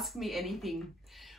Ask Me Anything.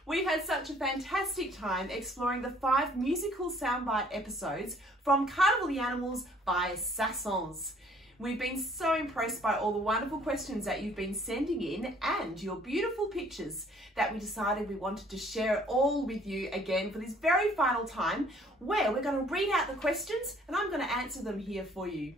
We've had such a fantastic time exploring the five musical soundbite episodes from Carnival the Animals by Saint-Saëns. We've been so impressed by all the wonderful questions that you've been sending in and your beautiful pictures that we decided we wanted to share it all with you again for this very final time where we're going to read out the questions and I'm going to answer them here for you.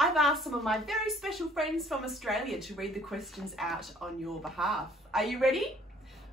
I've asked some of my very special friends from Australia to read the questions out on your behalf. Are you ready?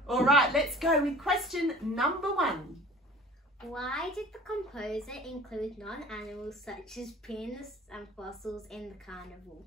All right, let's go with question number one. Why did the composer include non-animals such as pianists and fossils in the carnival?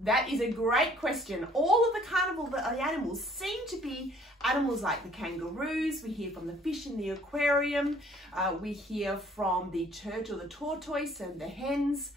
That is a great question. All of the carnival, the animals seem to be animals like the kangaroos. We hear from the fish in the aquarium. Uh, we hear from the turtle, the tortoise and the hens.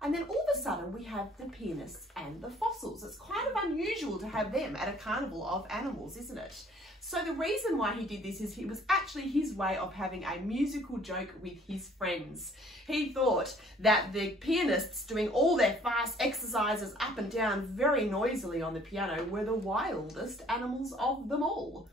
And then all of a sudden we have the pianists and the fossils. It's kind of unusual to have them at a carnival of animals, isn't it? So the reason why he did this is it was actually his way of having a musical joke with his friends. He thought that the pianists doing all their fast exercises up and down very noisily on the piano were the wildest animals of them all.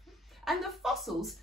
And the fossils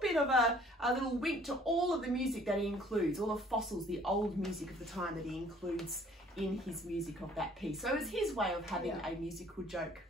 bit of a, a little wink to all of the music that he includes, all the fossils, the old music of the time that he includes in his music of that piece. So it was his way of having yeah. a musical joke.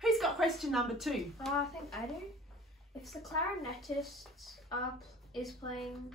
Who's got question number two? Uh, I think I do. If the clarinetist uh, is playing,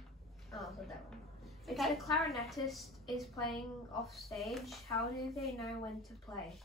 oh, I that one. If okay. the clarinetist is playing off stage, how do they know when to play?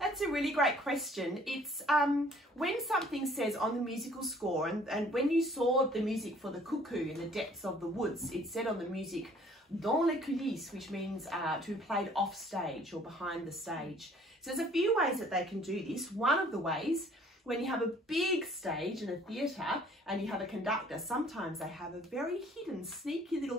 That's a really great question. It's um, when something says on the musical score, and, and when you saw the music for the cuckoo in the depths of the woods, it said on the music, dans les coulisses, which means uh, to be played off stage or behind the stage. So there's a few ways that they can do this. One of the ways, when you have a big stage in a theatre and you have a conductor, sometimes they have a very hidden, sneaky little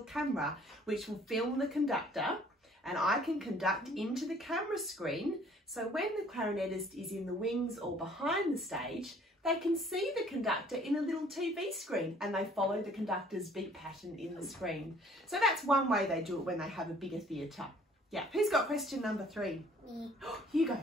camera which will film the conductor and I can conduct into the camera screen. So when the clarinetist is in the wings or behind the stage, they can see the conductor in a little TV screen and they follow the conductor's beat pattern in the screen. So that's one way they do it when they have a bigger theatre. Yeah, who's got question number three? Me. you go.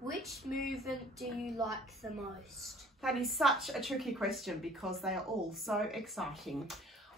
Which movement do you like the most? That is such a tricky question because they are all so exciting.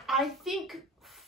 I think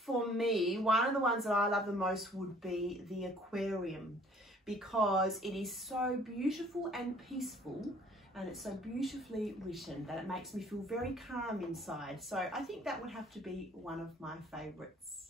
for me, one of the ones that I love the most would be the aquarium because it is so beautiful and peaceful and it's so beautifully written that it makes me feel very calm inside. So I think that would have to be one of my favourites.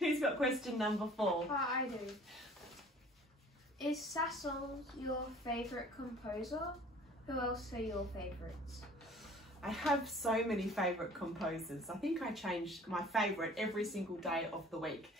Who's got question number four? Uh, I do. Is Saint-Saëns your favourite composer? Who else are your favourites? I have so many favourite composers. I think I change my favourite every single day of the week.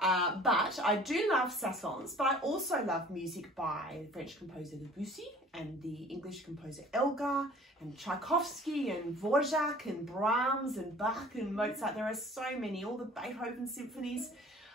Uh, but I do love Saint-Saëns, but I also love music by the French composer Debussy and the English composer Elgar and Tchaikovsky and Dvorak and Brahms and Bach and Mozart. There are so many, all the Beethoven symphonies.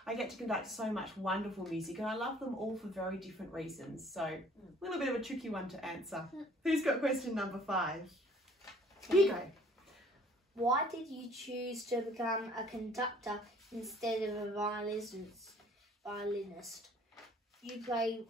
I get to conduct so much wonderful music and I love them all for very different reasons. So a little bit of a tricky one to answer. Who's got question number five? Here you go. Why did you choose to become a conductor instead of a violinist? violinist? You play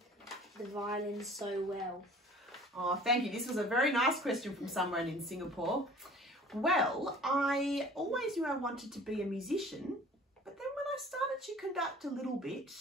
the violin so well. Oh, thank you. This was a very nice question from someone in Singapore. Well, I always knew I wanted to be a musician, but then when I started to conduct a little bit,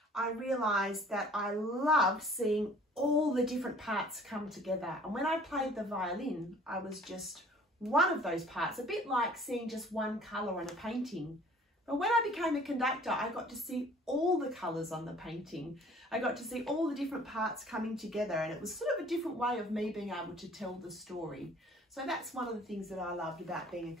I realised that I loved seeing all the different parts come together. And when I played the violin, I was just one of those parts, a bit like seeing just one colour on a painting. But when I became a conductor, I got to see all the colours on the painting. I got to see all the different parts coming together and it was sort of a different way of me being able to tell the story. So that's one of the things that I loved about being a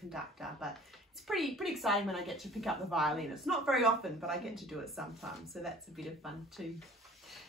conductor. But it's pretty pretty exciting when I get to pick up the violin. It's not very often, but I get to do it sometimes. So that's a bit of fun too.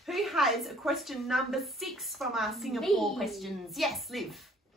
Who has a question number six from our Singapore Me. questions? Yes, Liv.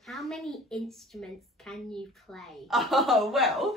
How many instruments can you play? Oh, well,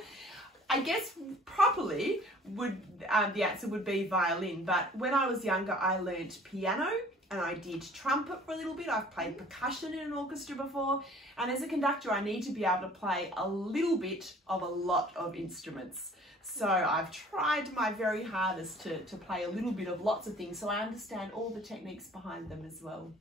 I guess properly would um, the answer would be violin. But when I was younger, I learnt piano and I did trumpet for a little bit. I've played mm. percussion in an orchestra before. And as a conductor, I need to be able to play a little bit of a lot of instruments. So I've tried my very hardest to, to play a little bit of lots of things so I understand all the techniques behind them as well.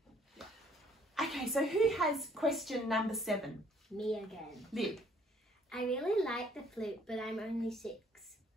Okay, so who has question number seven? Me again. Lib. I really like the flute, but I'm only six.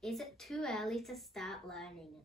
Is it too early to start learning it?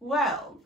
Well,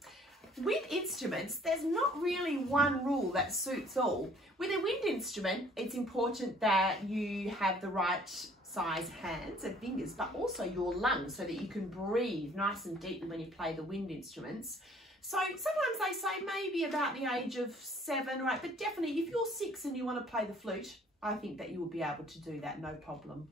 with instruments, there's not really one rule that suits all. With a wind instrument, it's important that you have the right size hands and fingers, but also your lungs so that you can breathe nice and deeply when you play the wind instruments. So sometimes they say maybe about the age of seven or eight, but definitely if you're six and you want to play the flute, I think that you will be able to do that, no problem.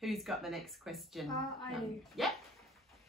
Who's got the next question? Uh, I Um, do. Yep.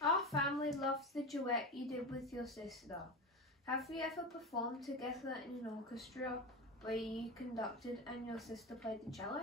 Our family loves the duet you did with your sister. Have you ever performed together in an orchestra where you conducted and your sister played the cello?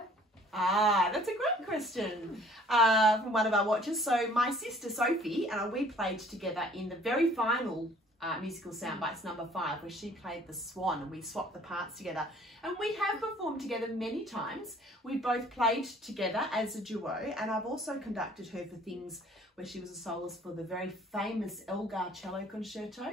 Ah, that's a great question uh, from one of our watchers. So my sister Sophie and I, we played together in the very final uh, musical soundbites number five, where she played the swan, and we swapped the parts together. And we have performed together many times. We both played together as a duo, and I've also conducted her for things where she was a soloist for the very famous Elgar Cello Concerto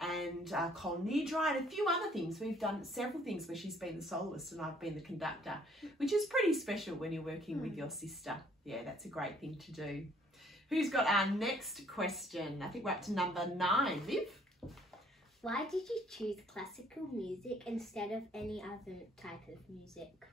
and uh, Nidra and a few other things. We've done several things where she's been the soloist and I've been the conductor, which is pretty special when you're working with your sister. Yeah, that's a great thing to do. Who's got our next question? I think we're up to number nine. Viv? Why did you choose classical music instead of any other type of music?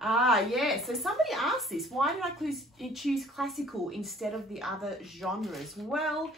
Ah, yeah. So somebody asked this. Why did I choose, choose classical instead of the other genres? Well,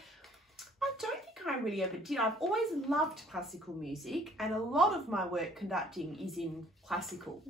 I don't think I really ever did. I've always loved classical music, and a lot of my work conducting is in classical.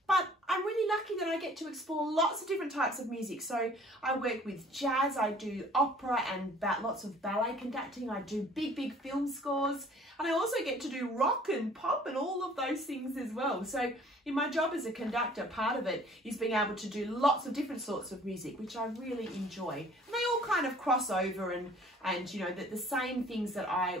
But I'm really lucky that I get to explore lots of different types of music. So I work with jazz, I do opera and lots of ballet conducting, I do big, big film scores, and I also get to do rock and pop and all of those things as well. So in my job as a conductor, part of it is being able to do lots of different sorts of music, which I really enjoy. And they all kind of cross over and, and you know, that the same things that I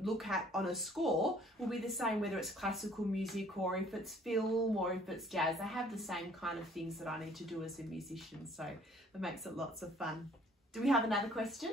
look at on a score will be the same whether it's classical music or if it's film or if it's jazz. They have the same kind of things that I need to do as a musician. So it makes it lots of fun. Do we have another question?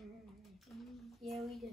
Mm, yeah, we do.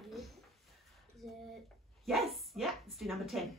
It... Yes, yeah, let's do number 10.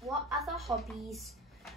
What other hobbies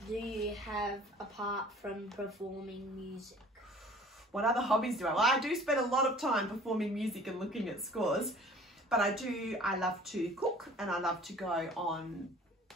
do you have apart from performing music? What other hobbies do I? Well, I do spend a lot of time performing music and looking at scores, but I do, I love to cook and I love to go on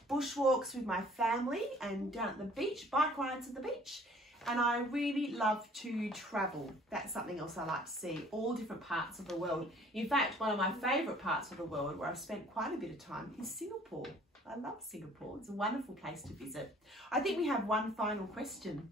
bushwalks with my family and down at the beach, bike rides at the beach. And I really love to travel. That's something else I like to see, all different parts of the world. In fact, one of my favourite parts of the world where I've spent quite a bit of time is Singapore. I love Singapore. It's a wonderful place to visit. I think we have one final question.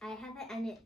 I have it and it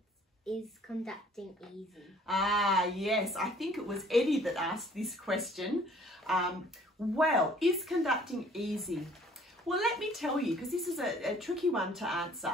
is conducting easy. Ah, yes, I think it was Eddie that asked this question. Um, well, is conducting easy? Well, let me tell you, because this is a, a tricky one to answer.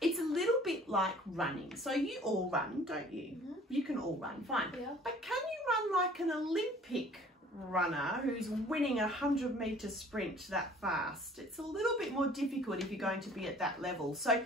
It's a little bit like running. So you all run, don't you? You can all run, fine. Yeah. But can you run like an Olympic runner who's winning a 100 metre sprint that fast? It's a little bit more difficult if you're going to be at that level. So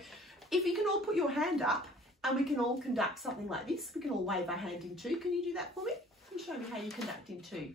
if you can all put your hand up and we can all conduct something like this, we can all wave our hand in two. Can you do that for me? You show me how you conduct in two?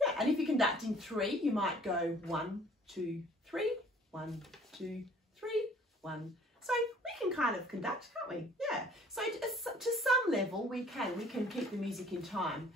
Yeah, and if you conduct in three, you might go one, two, three, one, two, three, one. So we can kind of conduct, can't we? Yeah. So to, to some level, we can. We can keep the music in time.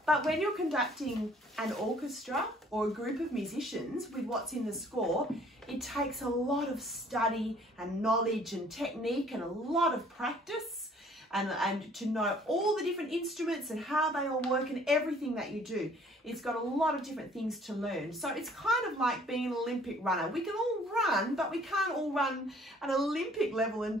But when you're conducting an orchestra or a group of musicians with what's in the score, it takes a lot of study and knowledge and technique and a lot of practice and, and to know all the different instruments and how they all work and everything that you do. It's got a lot of different things to learn. So it's kind of like being an Olympic runner. We can all run, but we can't all run an Olympic level and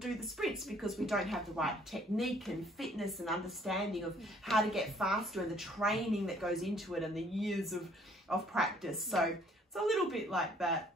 do the sprints because we don't have the right technique and fitness and understanding of how to get faster and the training that goes into it and the years of, of practice. So it's a little bit like that.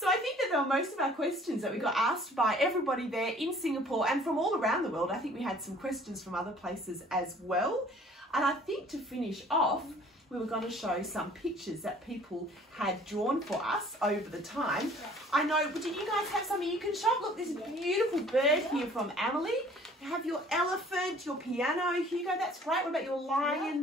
So I think that there were most of our questions that we got asked by everybody there in Singapore and from all around the world. I think we had some questions from other places as well. And I think to finish off, we were going to show some pictures that people had drawn for us over the time. I know, did you guys have something you can show? Look, this beautiful bird here from Emily. You have your elephant, your piano, Hugo, that's great. What about your lion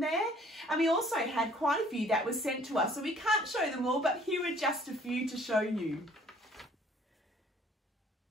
there? And we also had quite a few that were sent to us, so we can't show them all, but here are just a few to show you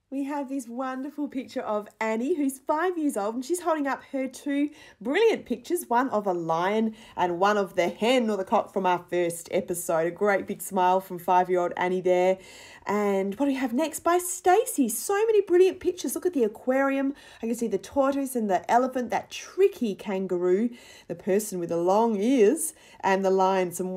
we have this wonderful picture of Annie, who's five years old, and she's holding up her two brilliant pictures one of a lion and one of the hen or the cock from our first episode. A great big smile from five year old Annie there. And what do we have next by Stacey? So many brilliant pictures. Look at the aquarium. I can see the tortoise and the elephant, that tricky kangaroo, the person with the long ears, and the lion. Some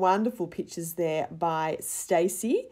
wonderful pictures there by Stacey.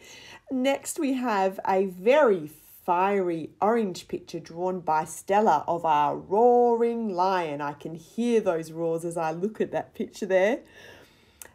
Next, we have a very fiery orange picture drawn by Stella of our roaring lion. I can hear those roars as I look at that picture there.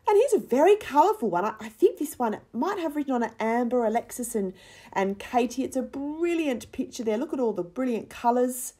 And here's a very colourful one. I, think this one might have written on it Amber, Alexis, and, and Katie. It's a brilliant picture there. Look at all the brilliant colours.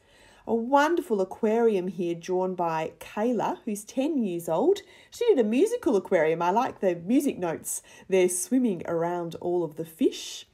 A wonderful aquarium here drawn by Kayla, who's 10 years old. She did a musical aquarium. I like the music notes. They're swimming around all of the fish.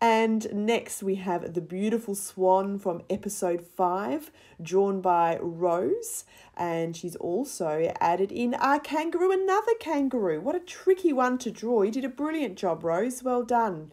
And next we have the beautiful swan from episode 5, drawn by Rose. And she's also added in our kangaroo, another kangaroo. What a tricky one to draw. You did a brilliant job, Rose. Well done.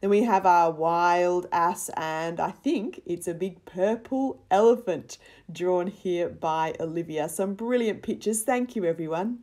Then we have our wild ass, and I think it's a big purple elephant drawn here by Olivia. Some brilliant pictures. Thank you, everyone.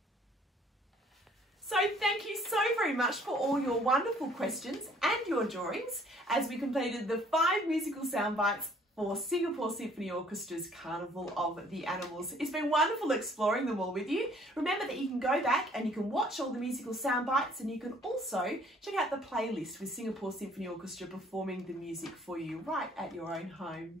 So thank you so very much for all your wonderful questions and your drawings as we completed the five musical sound bites for Singapore Symphony Orchestra's Carnival of the Animals. It's been wonderful exploring them all with you. Remember that you can go back and you can watch all the musical sound bites and you can also check out the playlist with Singapore Symphony Orchestra performing the music for you right at your own home.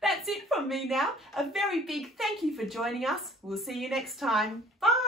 That's it from me now. A very big thank you for joining us. We'll see you next time. Bye.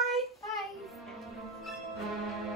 Música